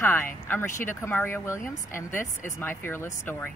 Hi, I'm Rasheda Kamaria Williams, and this is My Fearless Story.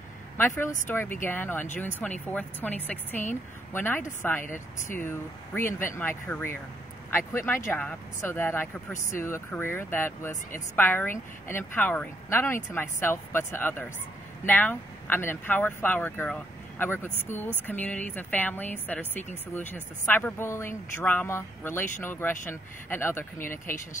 My Fearless Story began on June 24th, 2016, when I decided to reinvent my career. I quit my job so that I could pursue a career that was inspiring and empowering, not only to myself, but to others. Now, I'm an empowered flower girl. I work with schools, communities, and families that are seeking solutions to cyberbullying, drama, relational aggression, and other communications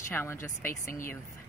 challenges facing youth.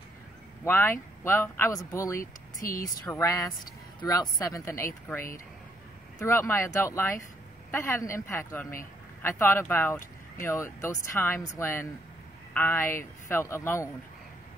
Why? Well, I was bullied, teased, harassed throughout 7th and 8th grade. Throughout my adult life, that had an impact on me. I thought about, you know, those times when I felt alone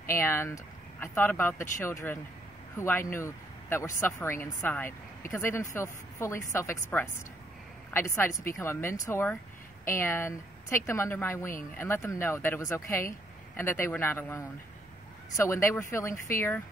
and I thought about the children who I knew that were suffering inside because they didn't feel fully self-expressed. I decided to become a mentor and take them under my wing and let them know that it was okay and that they were not alone. So when they were feeling fear,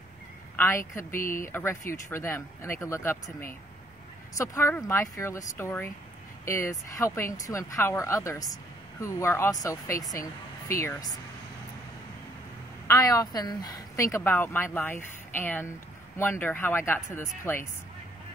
I could be a refuge for them and they could look up to me. So part of my fearless story is helping to empower others who are also facing fears. I often think about my life and wonder how I got to this place.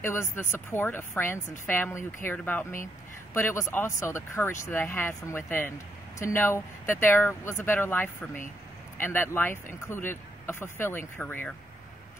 It was the support of friends and family who cared about me, but it was also the courage that I had from within to know that there was a better life for me and that life included a fulfilling career.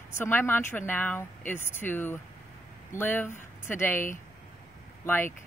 So my mantra now is to live today like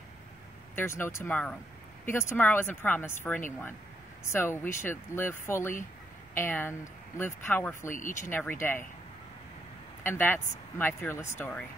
there's no tomorrow because tomorrow isn't promised for anyone. So we should live fully and live powerfully each and every day. And that's my fearless story.